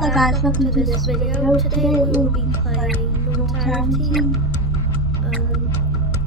Hello guys, welcome to this video. Today we will be playing Notoriety. Um,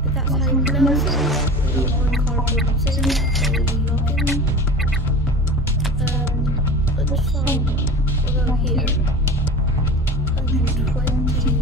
if that's how you pronounce it, on cardboard city, login. Um, let's find, we'll go here. 120.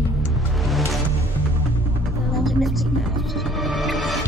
Um, let's.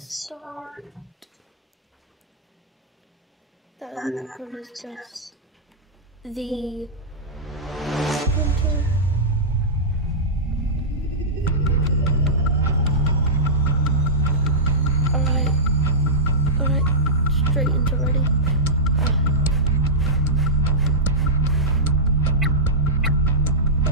start. That is just the printer. Alright, alright, straight into ready.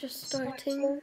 just starting.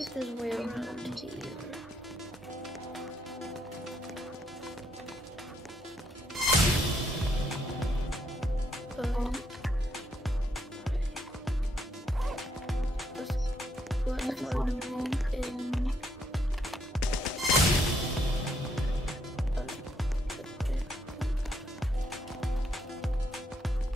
see if there's a way around here.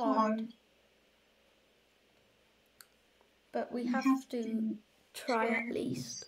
hard. But we have to try at least.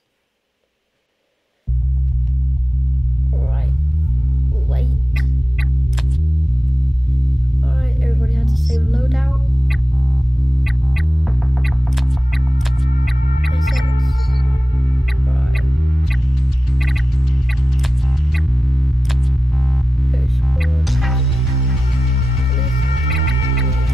Right. Wait.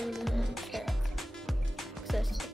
um, carrots. What's this?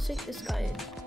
Let's take this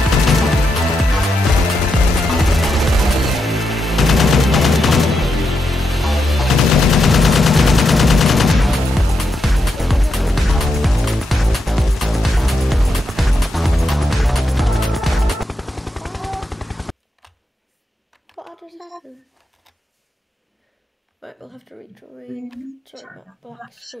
I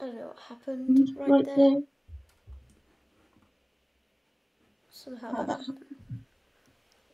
don't know what happened mm, right, there. Somehow that happened.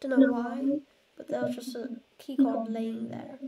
Don't know why, but there was just a keycard laying there.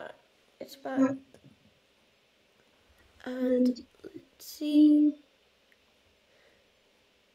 Alright, it's back. And let's see.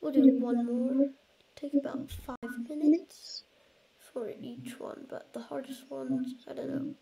We'll do one more. Take about five minutes for each one, but the hardest ones, I don't know.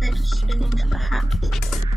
Just changed the hat.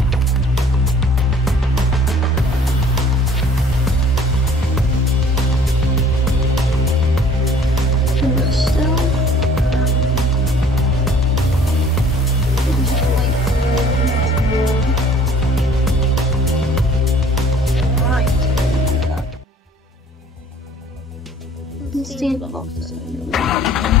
这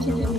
gente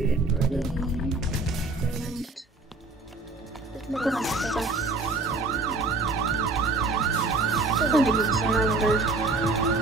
pretty. Brilliant. There's more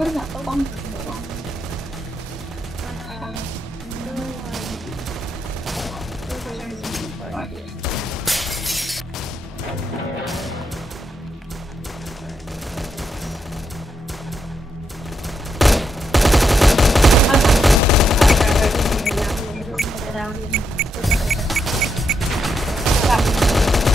What about the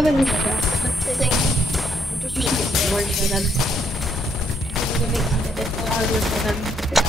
Dawaj mi tego. Dużo się nie wyłączyłem. Nie wiem, jak to